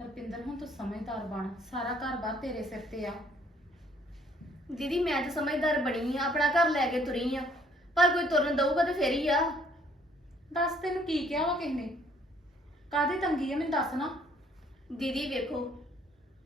ਰਪਿੰਦਰ ਹੁਣ ਤੂੰ ਸਮਝਦਾਰ ਬਣ। ਸਾਰਾ ਘਰ-ਬਾਰ ਤੇਰੇ ਸਿਰ ਤੇ ਆ। ਦੀਦੀ ਮੈਂ ਤਾਂ ਸਮਝਦਾਰ ਬਣੀ ਆ ਆਪਣਾ ਘਰ ਲੈ ਕੇ ਤੁਰੀ ਆ। ਪਰ ਕੋਈ ਤੁਰਨ ਦਊਗਾ ਤੇ ਫੇਰ ਹੀ ਆ। ਦੱਸ ਤੈਨੂੰ ਕੀ ਕਿਹਾ ਵਾ ਕਿਸ ਨੇ? ਕਾਦੀ ਤੰਗੀ ਆ ਮੈਨੂੰ ਦੱਸ ਨਾ। ਦੀਦੀ ਵੇਖੋ।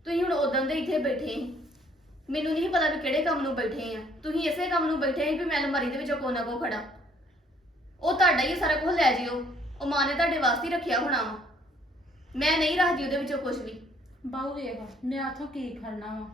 ਤੁਸੀਂ ਹੁਣ ਉਦੋਂ ਦੇ ਇੱਥੇ ਬੈਠੇ। ਸੀ। ਮੈਨੂੰ ਨਹੀਂ ਪਤਾ ਵੀ ਕਿਹੜੇ ਕੰਮ ਨੂੰ ਬੈਠੇ ਆ। ਤੁਸੀਂ ਇਸੇ ਕੰਮ ਨੂੰ ਬੈਠੇ ਸੀ ਵੀ ਮੈਂ ਅਲਮਾਰੀ ਦੇ ਵਿੱਚੋਂ ਕੋ ਨਾ ਕੋ ਖੜਾ। ਉਹ ਤੁਹਾਡਾ ਹੀ ਆ, ਸਾਰਾ ਕੁਝ ਲੈ ਜਿਓ। ਉਹ ਮਾਂ ਨੇ ਤੁਹਾਡੇ ਵਾਸਤੇ ਹੀ ਰੱਖਿਆ ਹੋਣਾ ਵਾ। ਮੈਂ ਨਹੀਂ ਰੱਖਦੀ ਉਹਦੇ ਵਿੱਚੋਂ ਕੁਝ ਵੀ। ਬਾਹੂ ਵੇਖ ਮੈਂ ਆਥੋਂ ਕੀ ਖੜਨਾ ਵਾ।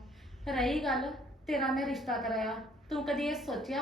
ਰਹੀ ਗੱਲ ਤੇਰਾ ਮੈਂ ਰਿਸ਼ਤਾ ਕਰਾਇਆ। ਤੂੰ ਕਦੀ ਇਹ ਸੋਚਿਆ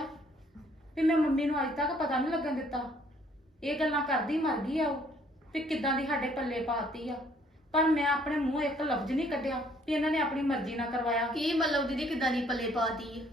ਵੀ ਮੈਂ ਮੰਮੀ ਨੂੰ ਅੱਜ ਤੱਕ ਪਤਾ ਨਹੀਂ ਲੱਗਣ ਦਿੱਤਾ? ਇਹ ਗੱਲਾਂ ਕਰਦੀ ਮਰ ਗਈ ਆ ਉਹ ਵੀ ਕਿੱਦਾਂ ਦੀ ਸਾਡੇ ਪੱਲੇ ਪਾਤੀ ਆ। ਪਰ ਮੈਂ ਆਪਣੇ ਮੂੰਹ ਇੱਕ ਲਫ਼ਜ਼ ਨਹੀਂ ਕੱਢਿਆ ਵੀ ਇਹਨਾਂ ਨੇ ਆਪਣੀ ਮਰਜ਼ੀ ਨਾਲ ਕਰਵਾਇਆ। ਕੀ ਮਤਲਬ ਦੀਦੀ ਕਿਦਾਂ ਦੀ ਪੱਲੇ ਪਾਤੀ? ਆ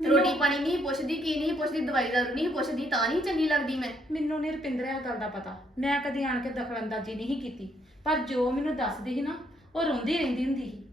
ਮੈਨੂੰ- ਰੋਟੀ ਪਾਣੀ ਨਹੀਂ ਪੁੱਛਦੀ ਕੀ ਨਹੀਂ ਪੁੱਛਦੀ ਦਵਾਈ ਦਾਰੂ ਨਹੀਂ ਪੁੱਛਦੀ ਤਾਂ ਨਹੀਂ ਚੰਗੀ ਲੱਗਦੀ ਮੈਂ? ਮੈਨੂੰ ਨਹੀਂ ਰੁਪਿੰਦਰ ਇਹ ਗੱਲ ਦਾ ਪਤਾ। ਮੈਂ ਕਦੀ ਆਣ ਕੇ ਦਖਲਅੰਦਾਜ਼ੀ ਨਹੀਂ ਕੀਤੀ। ਪਰ ਜੋ ਮੈਨੂੰ ਦੱਸਦੀ ਸੀ ਨਾ ਉਹ ਰੋਂਦੀ ਰਹਿੰਦੀ ਹੁੰਦੀ ਸੀ।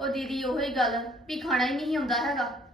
ਉਹ ਦੀਦੀ ਉਹੀ ਗੱਲ ਵੀ ਖਾਣਾ ਹੀ ਨਹੀਂ ਆਉਂਦਾ ਹੈਗਾ।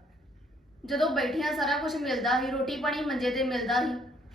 ਜਦੋਂ ਬੈਠਿਆਂ ਸਾਰਾ ਕੁਝ ਮਿਲਦਾ ਸੀ ਰੋਟੀ ਪਾਣੀ ਮੰਜੇ ਤੇ ਮਿਲਦਾ ਸੀ।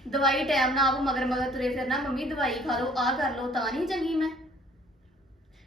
ਦਵਾਈ ਟਾਈਮ ਨਾਲ ਆਪ ਮਗਰ ਮਗਰ ਤੁਰੇ ਫਿਰਨਾ ਮੰਮੀ ਦਵਾਈ ਖਾ ਲਓ ਆਹ ਕਰ ਲਓ ਤਾਂ ਨਹੀਂ ਚੰਗੀ ਮੈਂ?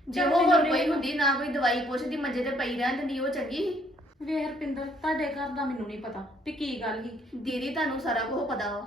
ਜੇ ਉਹ ਹੋਰ ਕੋਈ ਹੁੰਦੀ ਨਾ ਕੋਈ ਦਵਾਈ ਪੁੱਛਦੀ ਮੰਜੇ ਤੇ ਪਈ ਰਹਿਣ ਦਿੰਦੀ ਉਹ ਚੰਗੀ। ਸੀ ਵੇਖ ਰੁਪਿੰਦਰ ਤੁਹਾਡੇ ਘਰ ਦਾ ਮੈਨੂੰ ਨਹੀਂ ਪਤਾ ਵੀ ਕੀ ਗੱਲ ਸੀ। ਦੀਦੀ ਤੁਹਾਨੂੰ ਸਾਰਾ ਕੁਝ ਪਤਾ ਵਾ।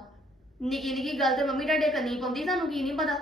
ਨਿੱਕੀ ਨਿੱਕੀ ਗੱਲ ਤੇ ਮੰਮੀ ਤੁਹਾਡੇ ਕੰਨੀ ਪਾਉਂਦੀ ਤੁਹਾਨੂੰ ਕੀ ਨਹੀਂ ਪਤਾ?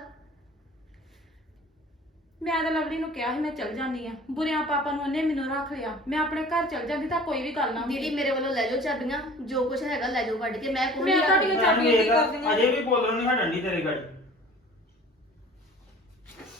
ਮੈਂ ਤਾਂ ਲਵਲੀ ਨੂੰ ਕਿਹਾ ਸੀ ਮੈਂ ਚਲ ਜਾਂਦੀ ਆ। ਬੁਰਿਆਂ ਪਾਪਾ ਨੂੰ ਉਹਨੇ ਮੈਨੂੰ ਰੱਖ ਲਿਆ। ਮੈਂ ਆਪਣੇ ਘਰ ਚਲ ਜਾਂਦੀ ਤਾਂ ਕੋਈ ਵੀ ਗੱਲ ਨਾ ਹੁੰਦੀ। ਦੀਦੀ ਮੇਰੇ ਵੱਲੋਂ ਲੈ ਜਾਓ ਚਾਬੀਆਂ ਜੋ ਕੁਝ ਹੈਗਾ ਲੈ ਜਾਓ ਕੱਢ ਕੇ ਮੈਂ ਕੋਈ ਮੈਂ ਨਹੀਂ ਤੁਹਾਡੀਆਂ ਚਾਬੀਆਂ ਕੀ ਕਰਦੀਆਂ? ਅਜੇ ਵੀ ਬੋਲਣ ਨਹੀਂ ਹਟਣ ਦੀ ਤੇਰੇ ਗਾੜੀ।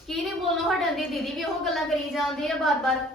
ਕੀ ਨਹੀਂ ਬੋਲਣਾ ਹਟਣ ਦੀ ਦੀਦੀ ਵੀ ਉਹ ਗੱਲਾਂ ਕਰੀ ਜਾਂਦੇ ਆ ਬਾਰ-ਬਾਰ।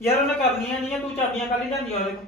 ਯਾਰ ਉਹਨੇ ਕਰਨੀਆਂ ਨਹੀਂ ਆ ਤੂੰ ਚਾਬੀਆਂ ਕਾਲੀ ਜਾਂਦੀਆਂ ਉਹਦੇ ਕੋਲ।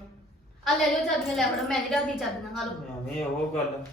ਆ ਲੈ ਜਾਓ ਚਾਬੀਆਂ ਲੈ ਫੜੋ ਮੈਂ ਨਹੀਂ ਰੱਖਦੀ ਚਾਬੀਆਂ ਹਾਲੋ ਐਵੇਂ ਉਹ ਗੱਲ।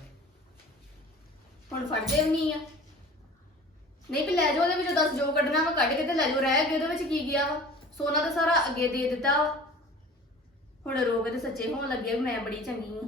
ਹੁਣ ਫੜਦੇ ਵੀ ਨਹੀਂ ਆ। ਨਹੀਂ ਵੀ ਲੈ ਜਾਓ ਉਹਦੇ ਵਿੱਚੋਂ 10 ਜੋ ਕੱਢਣਾ ਵਾ ਕੱਢ ਕੇ ਤੇ ਲੈ ਜਾਓ। ਰਹਿ ਗਿਆ ਉਹਦੇ ਵਿੱਚ ਕੀ ਗਿਆ ਵਾ? ਸੋਨਾ ਤਾਂ ਸਾਰਾ ਅੱਗੇ ਦੇ ਦਿੱਤਾ ਵਾ। ਹੁਣ ਰੋਗ ਤੇ ਸੱਚੇ ਹੋਣ ਲੱਗੇ ਵੀ ਮੈਂ ਬੜੀ ਚੰਗੀ ਹਾਂ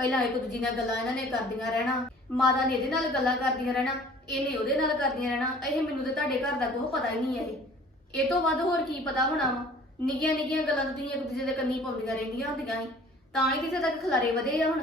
ਪਹਿਲਾਂ ਇੱਕ ਦੂਜੀ ਨਾਲ ਗੱਲਾਂ ਇਹਨਾਂ ਨੇ ਕਰਦੀਆਂ ਰਹਿਣਾ, ਮਾਤਾ ਨੇ ਇਹਦੇ ਨਾਲ ਗੱਲਾਂ ਕਰਦੀਆਂ ਰਹਿਣਾ, ਇਹਨੇ ਉਹਦੇ ਨਾਲ ਕਰਦੀਆਂ ਰਹਿਣਾ, ਇਹ ਮੈਨੂੰ ਤੇ ਤੁਹਾਡੇ ਘਰ ਦਾ ਕੋਈ ਪਤਾ ਹੀ ਨਹੀਂ ਇਹ। ਇਹ ਤੋਂ ਵੱਧ ਹੋਰ ਕੀ ਪਤਾ ਹੋਣਾ ਵਾ? ਨਿੱਕੀਆਂ ਨਿੱਕੀਆਂ ਗੱਲਾਂ ਤਾਂ ਤੁਸੀਂ ਇੱਕ ਦੂਜੇ ਦੇ ਕੰਨੀ ਪਾਉਂਦੀਆਂ ਰਹਿੰਦੀਆਂ ਹੁੰਦੀਆਂ ਸੀ, ਤਾਂ ਹੀ ਕਿਤੇ ਤੱਕ ਖਲਾਰੇ ਵਧੇ ਆ ਹੁਣ।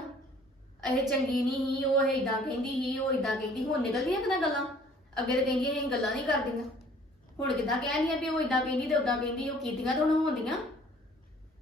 ਇਹ ਚੰਗੀ ਨਹੀਂ ਸੀ, ਉਹ ਇਹ ਇਦਾਂ ਕਹਿੰਦੀ ਸੀ, ਉਹ ਇਦਾਂ ਕਹਿੰਦੀ ਹੁਣ ਨਿਕਲਦੀਆਂ ਕਿਦਾਂ ਗੱਲਾਂ? ਅੱਗੇ ਤਾਂ ਕਹਿੰਦੀਆਂ ਇਹ ਗੱਲਾਂ ਨਹੀਂ ਕਰਦੀਆਂ। ਹੁਣ ਕਿਦਾਂ ਕਹਿਣੀਆਂ ਵੀ ਉਹ ਇਦਾਂ ਕਹਿੰਦੀ ਤੇ ਉਦਾਂ ਕਹਿੰਦੀ, ਉਹ ਕੀਤੀਆਂ ਤਾਂ ਹੁਣ ਹੁੰਦੀਆਂ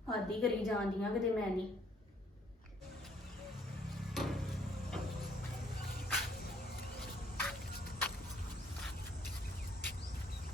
ਹਾਦੀ ਕਰੀ ਜਾਂਦੀਆਂ ਕਿਤੇ ਮੈਂ ਨਹੀਂ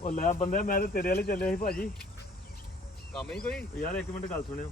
ਉਹ ਲੈ ਬੰਦੇ ਮੈਂ ਤੇ ਤੇਰੇ ਵਾਲੇ ਚੱਲਿਆ ਸੀ ਭਾਜੀ। ਕੰਮ ਹੀ ਕੋਈ? ਯਾਰ ਇੱਕ ਮਿੰਟ ਗੱਲ ਸੁਣਿਓ।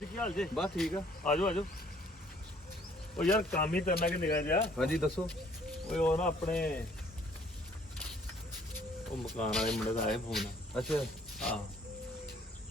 ਕੀ ਹਾਲ ਜੇ? ਬਸ ਠੀਕ ਆ। ਆਜੋ ਆਜੋ। ਉਹ ਯਾਰ ਕੰਮ ਹੀ ਕਰਨਾ ਕਿ ਨਿਗਾਹ ਜਾ ਹਾਂਜੀ ਦੱਸੋ। ਓਏ ਉਹ ਨਾ ਆਪਣੇ ਉਹ ਮਕਾਨ ਵਾਲੇ ਮੁੰਡੇ ਦਾ ਆਇਆ ਫੋਨ। ਅੱਛਾ। ਹਾਂ।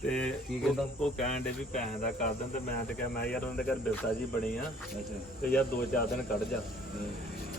ਕੀ ਤੇ ਕਹਿੰਦਾ? ਉਹ- ਉਹ ਕਹਿਣ ਦੇ ਵੀ ਪੈਸੇ ਦਾ ਕਰ ਦੇਣ ਤੇ ਮੈਂ ਤੇ ਕਿਹਾ ਮੈਂ ਯਾਰ ਉਹਨਾਂ ਦੇ ਘਰ ਬਿਪਤਾ ਜੀ ਬਣੀ ਆ। ਅੱਛਾ। ਤੇ ਯਾਰ ਦੋ ਚਾਰ ਦਿਨ ਕੱਢ ਜਾ। ਹੂੰ।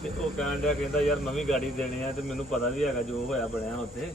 ਤੇ ਉਹ ਕਹਿਣ ਡਿਆ ਕਹਿੰਦਾ ਯਾਰ ਮੈਂ ਵੀ ਗਾੜੀ ਦੇਣੀ ਆ ਤੇ ਮੈਨੂੰ ਪਤਾ ਵੀ ਹੈਗਾ ਜੋ ਹੋਇਆ ਬਣਿਆ ਉੱਥੇ।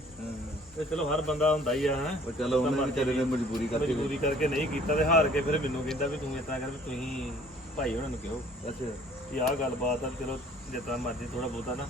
ਤੇ ਚਲੋ ਹਰ ਬੰਦਾ ਹੁੰਦਾ ਹੀ ਆ ਹੈਂ। ਉਹ ਚਲੋ ਉਹਨੇ ਵਿਚਾਰੇ ਨੇ ਮਜਬੂਰੀ ਕਰਕੇ ਮਜਬੂਰੀ ਕਰਕੇ ਨਹੀਂ ਕੀਤਾ ਤੇ ਹਾਰ ਕੇ ਫਿਰ ਮੈਨੂੰ ਕਹਿੰਦਾ ਵੀ ਤੂੰ ਇਤਨਾ ਕਰ ਵੀ ਤੁਸੀਂ ਭਾਈ ਉਹਨਾਂ ਨੂੰ ਕਿਹੋ। ਅੱਛਾ। ਵੀ ਆਹ ਗੱਲਬਾਤ ਆ ਚਲੋ ਜਿੱਦਾਂ ਮਰਜ਼ੀ ਥੋੜਾ ਬਹੁਤਾ ਨਾ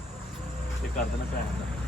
ਤੇ ਕਰ ਦੇਣਾ ਦਾ।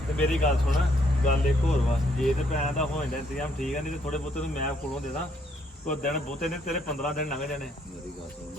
ਤੇ ਮੇਰੀ ਗੱਲ ਸੁਣ ਗੱਲ ਇੱਕ ਹੋਰ ਵਾ ਜੇ ਤੇ ਪੈਸਿਆਂ ਦਾ ਹੋ ਜਾਂਦਾ ਇੰਤਜ਼ਾਮ ਠੀਕ ਆ ਨਹੀਂ ਤੇ ਥੋੜੇ ਬਹੁਤੇ ਨੂੰ ਮੈਂ ਕੋਲੋਂ ਦੇ ਦਾਂ। ਕੋ ਦਿਨ ਬਹੁਤੇ ਨੇ ਤੇਰੇ 15 ਦਿਨ ਲੰਘ ਜਾਣੇ। ਮੇਰੀ ਗੱਲ ਸੁਣ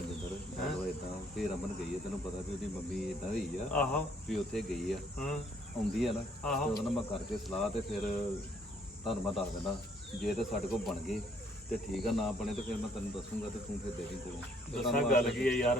ਜਦੋਂ ਇਦਾਂ ਫੇਰ ਅਮਨ ਗਈ ਹੈ ਤੈਨੂੰ ਪਤਾ ਵੀ ਉਹਦੀ ਮੰਮੀ ਇਦਾਂ ਹੋਈ ਆ ਆਹੋ। ਵੀ ਉੱਥੇ ਗਈ ਆ। ਹਾਂ। ਆਉਂਦੀ ਆ ਨਾ ਆਹੋ। ਤੇ ਉਹਦੇ ਨਾਲ ਮੈਂ ਕਰਕੇ ਸਲਾਹ ਤੇ ਫਿਰ ਤੁਹਾਨੂੰ ਮੈਂ ਦੱਸ ਦਿੰਦਾ ਜੇ ਤੇ ਸਾਡੇ ਕੋਲ ਬਣ ਗਏ ਤੇ ਠੀਕ ਆ ਨਾ ਬਣੇ ਤੇ ਫਿਰ ਮੈਂ ਤੈਨੂੰ ਦੱਸੂਗਾ ਤੇ ਤੂੰ ਫਿਰ ਦੇ ਦੀ ਕੋਲੋਂ ਤੇ ਦੱਸਾਂ ਤੁਹਾਨੂੰ ਗੱਲ ਕੀ ਆ ਯਾਰ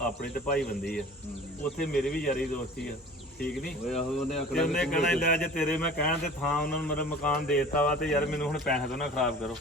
ਆਪਣੀ ਤੇ ਭਾਈ ਬੰਦੀ ਆ। ਹੂੰ। ਉੱਥੇ ਮੇਰੀ ਵੀ ਯਾਰੀ ਦੋਸਤੀ ਆ ਠੀਕ ਨਹੀਂ ਓਏ ਆਹੋ ਉਹਨੇ ਤੇ ਆਖਣਾ ਉਹਨੇ ਕਹਿਣਾ ਲੈ ਜੇ ਤੇਰੇ ਮੈਂ ਕਹਿਣ ਤੇ ਥਾਂ ਉਹਨਾਂ ਨੂੰ ਮੇਰਾ ਮਕਾਨ ਦੇਤਾ ਵਾ ਤੇ ਯਾਰ ਮੈਨੂੰ ਹੁਣ ਪੈਸੇ ਤੋਂ ਨਾ ਖਰਾਬ ਕਰੋ।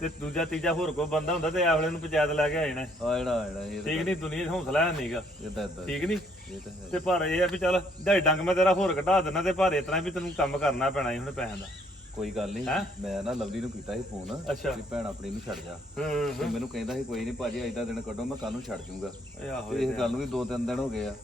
ਤੇ ਦੂਜਾ ਤੀਜਾ ਹੋਰ ਕੋਈ ਬੰਦਾ ਹੁੰਦਾ ਤੇ ਆਵਲੇ ਨੂੰ ਪੰਚਾਇਤ ਲੈ ਕੇ ਆ ਜਾਣਾ। ਆ ਜਿਹੜਾ ਆ ਜਿਹੜਾ ਇਹ ਠੀਕ ਨਹੀਂ ਦੁਨੀਆ 'ਚ ਹੌਸਲਾ ਹੈ ਨਹੀਂਗਾ ਇਦਾਂ ਇਦਾਂ ਠੀਕ ਨਹੀਂ? ਇਹ ਤਾਂ ਹੈ ਤੇ ਪਰ ਇਹ ਆ ਵੀ ਚੱਲ ਦਿਹਾੜੀ ਡੰਗ ਮੈਂ ਤੇਰਾ ਹੋਰ ਘਟਾ ਦਿੰਦਾ ਤੇ ਪਰ ਇਤਨਾ ਵੀ ਤੈਨੂੰ ਕੰਮ ਕਰਨਾ ਪੈਣਾ ਹੀ ਹੁਣ ਪੈਸਿਆਂ ਦਾ। ਕੋਈ ਗੱਲ ਨਹੀਂ? ਮੈਂ ਨਾ ਲਵਲੀ ਨੂੰ ਕੀਤਾ ਸੀ ਫੋਨ ਅੱਛਾ। ਵੀ ਭੈਣ ਆਪਣੀ ਨੂੰ ਛੱਡ ਜਾ। ਹੂੰ ਤੇ ਮੈਨੂੰ ਕਹਿੰਦਾ ਸੀ ਕੋਈ ਨਹੀਂ ਭਾਜੀ ਅੱਜ ਦਾ ਦਿਨ ਕੱਢੋ ਮੈਂ ਕੱਲ ਨੂੰ ਛੱਡ ਜੂੰਗਾ। ਆਹੋ ਤੇ ਇਸ ਗੱਲ ਨੂੰ ਵੀ ਦੋ ਤਿੰਨ ਦਿਨ ਹੋ ਗਏ ਆ।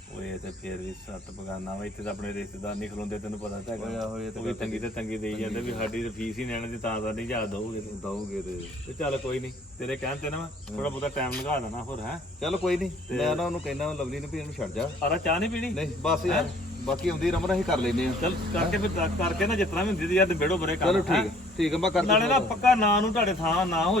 ਓਏ ਤੇ ਫੇਰ ਵੀ ਸੱਤ ਬਗਾਨਾ ਵਾ ਇੱਥੇ ਤਾਂ ਆਪਣੇ ਰਿਸ਼ਤੇਦਾਰ ਨਹੀਂ ਖਲੋਂਦੇ ਤੈਨੂੰ ਪਤਾ ਤਾਂ ਹੈਗਾ। ਆਹੋ ਇਹ ਤਾਂ ਉਹ ਵੀ ਤੰਗੀ ਤੇ ਤੰਗੀ ਦੇਈ ਜਾਂਦੇ ਵੀ ਸਾਡੀ ਤੇ ਫੀਸ ਹੀ ਲੈਣ ਦੀ ਤਾਂ ਤਾਂ ਨਹੀਂ ਜਾ ਦਊਗੇ ਤੇ। ਦਊਗੇ ਤੇ। ਤੇ ਚੱਲ ਕੋਈ ਨਹੀਂ ਤੇਰੇ ਕਹਿਣ ਤੇ ਨਾ ਥੋੜਾ ਬਹੁਤਾ ਟਾਈਮ ਲਗਾ ਦੇਣਾ ਹੋਰ ਹੈ। ਚਲ ਕੋਈ ਨਹੀਂ ਮੈਂ ਨਾ ਉਹਨੂੰ ਕਹਿੰਦਾ ਲਵਲੀ ਨੂੰ ਵੀ ਇਹਨੂੰ ਛੱਡ ਜਾ। ਆਰਾ ਚਾਹ ਨਹੀਂ ਪੀਣੀ? ਨਹੀਂ ਬਸ ਯਾਰ ਬਾਕੀ ਆਉਂਦੀ ਰਮਨ ਅਸੀਂ ਕਰ ਲੈਨੇ ਆ ਚੱਲ ਕਰਕੇ ਫਿਰ ਕਰਕੇ ਨਾ ਜਿਤਨਾ ਵੀ ਹੁੰਦੀ ਤੇ ਯਾਰ ਨਿਬੇੜੋ ਬਰੇ ਕੰਮ ਚਲੋ ਠੀਕ ਠੀਕ ਮੈਂ ਕਰ ਨਾਲੇ ਨਾ ਪੱਕਾ ਨਾਂ ਨੂੰ ਤੁਹਾਡੇ ਥਾਂ ਨਾ ਹੋ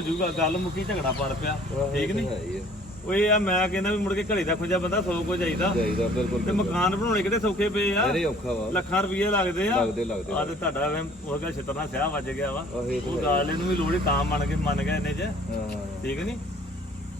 ਜਾਊਗਾ ਗੱਲ ਮੁੱਕੀ ਝਗੜਾ ਪੜ ਪਿਆ। ਠੀਕ ਨਹੀਂ? ਓਏ ਆ ਮੈਂ ਕਹਿੰਦਾ ਵੀ ਮੁੜ ਕੇ ਘੜੀ ਦਾ ਖੁੰਝਾ ਬੰਦਾ ਸੌ ਕੋ ਜਾਈਦਾ। ਜਾਈਦਾ ਬਿਲਕੁਲ ਤੇ ਮਕਾਨ ਬਣਾਉਣੇ ਕਿਹੜੇ ਸੌਖੇ ਪਏ ਆ? ਅਰੇ ਔਖਾ ਵਾ। ਲੱਖਾਂ ਰੁਪਏ ਲੱਗਦੇ ਆ। ਲੱਗਦੇ ਲੱਗਦੇ। ਆ ਤੇ ਤੁਹਾਡਾ ਉਹ ਕਹਿੰਦਾ ਛਿੱਤਰ ਨਾਲ ਸਿਆਹ ਵੱਜ ਗਿਆ ਵਾ। ਉਹ ਗਾਲੇ ਨੂੰ ਵੀ ਲੋੜੀ ਤਾਂ ਮੰਨ ਕੇ ਮੰਨ ਗਿਆ ਇਹਨੇ ਚ। ਹਾਂ। ਠੀਕ ਨਹੀਂ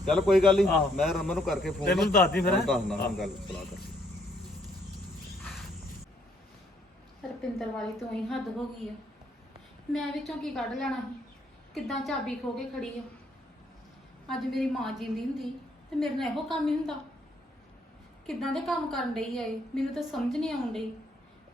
ਚਲ ਕੋਈ ਗੱਲ। ਨਹੀਂ ਮੈਂ ਰਮਨ ਨੂੰ ਕਰਕੇ ਫੋਨ ਤੈਨੂੰ ਦੱਸਦੀ ਫਿਰ ਹੈਂ? ਦੱਸਣਾ ਹਾਂ ਗੱਲ ਸਲਾਹ ਕਰ। ਰਪਿੰਦਰ ਵਾਲੀ ਤੋਂ ਹੀ ਹੱਦ ਹੋ ਗਈ ਆ। ਮੈਂ ਵਿੱਚੋਂ ਕੀ ਕੱਢ ਲੈਣਾ ਸੀ? ਕਿੱਦਾਂ ਚਾਬੀ ਖੋ ਕੇ ਖੜੀ ਆ? ਅੱਜ ਮੇਰੀ ਮਾਂ ਜਿੰਦੀ ਹੁੰਦੀ। ਤੇ ਮੇਰੇ ਨਾਲ ਇਹੋ ਕੰਮ ਹੀ ਹੁੰਦਾ। ਕਿੱਦਾਂ ਦੇ ਕੰਮ ਕਰਨ ਡਈ ਆ ਇਹ? ਮੈਨੂੰ ਤਾਂ ਸਮਝ ਨਹੀਂ ਆਉਣ ਡਈ।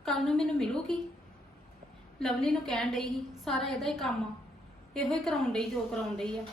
ਕੱਲ ਨੂੰ ਮੈਨੂੰ ਮਿਲੂਗੀ? ਲਵਲੀ ਨੂੰ ਕਹਿਣ ਡਈ ਸੀ, ਸਾਰਾ ਇਹਦਾ ਹੀ ਕੰਮ ਆ। ਇਹੋ ਹੀ ਕਰਾਉਣ ਡਈ, ਜੋ ਕਰਾਉਣ ਡਈ ਆ।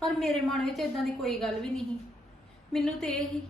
ਪਰ ਮੇਰੇ ਮਨ ਵਿੱਚ ਇਦਾਂ ਦੀ ਕੋਈ ਗੱਲ ਵੀ ਨਹੀਂ ਸੀ। ਮੈਨੂੰ ਤੇ ਇਹ ਹੀ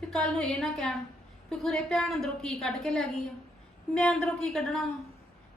ਕਿ ਕੱਲ ਨੂੰ ਇਹ ਨਾ ਕਹਿਣ ਕਿ ਖੁਰੇ ਭੈਣ ਅੰਦਰੋਂ ਕੀ ਕੱਢ ਕੇ ਲੈ ਗਈ ਆ। ਮੈਂ ਅੰਦਰੋਂ ਕੀ ਕੱਢਣਾ ਵਾ?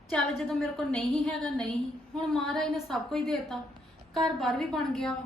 ਚੱਲ ਜਦੋਂ ਮੇਰੇ ਕੋਲ ਨਹੀਂ ਹੈਗਾ, ਨਹੀਂ ਸੀ। ਹੁਣ ਮਹਾਰਾਜ ਨੇ ਸਭ ਕੁਝ ਦੇਤਾ। ਘਰ ਬਾਰ ਵੀ ਬਣ ਗਿਆ ਵਾ।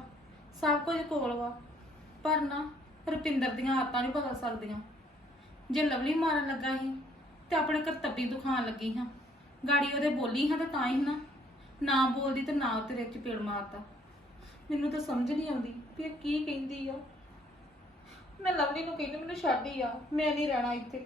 ਸਭ ਕੁਝ ਕੋਲ ਵਾ। ਪਰ ਨਾ ਰੁਪਿੰਦਰ ਦੀਆਂ ਆਦਤਾਂ ਨਹੀਂ ਬਦਲ ਸਕਦੀਆਂ। ਜੇ ਲਵਲੀ ਮਾਰਨ ਲੱਗਾ ਸੀ ਤੇ ਆਪਣੇ ਕਰਤੱਬੀ ਦੁਖਾਨ ਲੱਗੀ ਹਾਂ। ਗਾੜੀ ਉਹਦੇ ਬੋਲੀ ਹਾਂ ਤੇ ਤਾਂ ਹੀ ਨਾ। ਨਾ ਬੋਲਦੀ ਤੇ ਨਾ ਤੇਰੇ ਚ ਪੇੜ ਮਾਰਦਾ। ਮੈਨੂੰ ਤਾਂ ਸਮਝ ਨਹੀਂ ਆਉਂਦੀ ਵੀ ਇਹ ਕੀ ਕਹਿੰਦੀ ਆ। ਮੈਂ ਲਵਲੀ ਨੂੰ ਕਹਿੰਦੀ ਮੈਨੂੰ ਛੱਡ ਹੀ ਆ, ਮੈਂ ਨਹੀਂ ਰਹਿਣਾ ਇੱਥੇ।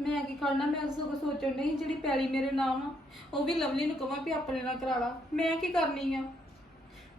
ਮੈਂ ਕੀ ਕਰਨਾ, ਮੈਂ ਸਗੋਂ ਸੋਚਣ ਨਹੀਂ ਜਿਹੜੀ ਪੈਲੀ ਮੇਰੇ ਨਾਮ ਆ, ਉਹ ਵੀ ਲਵਲੀ ਨੂੰ ਕਹਾਂ ਵੀ ਆਪਣੇ ਨਾਲ ਕਰਾ ਲਾ। ਮੈਂ ਕੀ ਕਰਨੀ ਆ?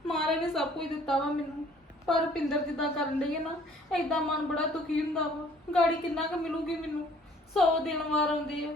ਮਹਾਰਾਜ ਨੇ ਸਭ ਕੁਝ ਦਿੱਤਾ ਵਾ ਮੈਨੂੰ। ਪਰ ਪਿੰਦਰ ਜਿੱਦਾਂ ਕਰਨ ਲਈ ਹੈ ਨਾ ਐਦਾਂ ਮਨ ਬੜਾ ਦੁਖੀ ਹੁੰਦਾ ਵਾ। ਗਾੜੀ ਕਿੰਨਾ ਕੁ ਮਿਲੂਗੀ ਮੈਨੂੰ? 100 ਦਿਨ ਵਾਰ ਆਉਂਦੇ ਆ।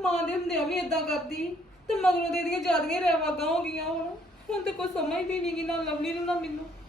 ਮਾਂ ਦੇ ਹੁੰਦਿਆਂ ਵੀ ਇਦਾਂ ਕਰਦੀ ਤੇ ਮਗਰੋਂ ਦੇ ਦੀਆਂ ਜਿਆਦੀਆਂ ਰਹਿਵਾਗਾ ਹੋ ਗਈਆਂ ਹੁਣ। ਹੁਣ ਤੇ ਕੋਈ ਸਮਝਦੀ ਨਹੀਂ ਕਿ ਨਾ, ਲਵਲੀ ਨੂੰ ਨਾ ਮੈਨੂੰ।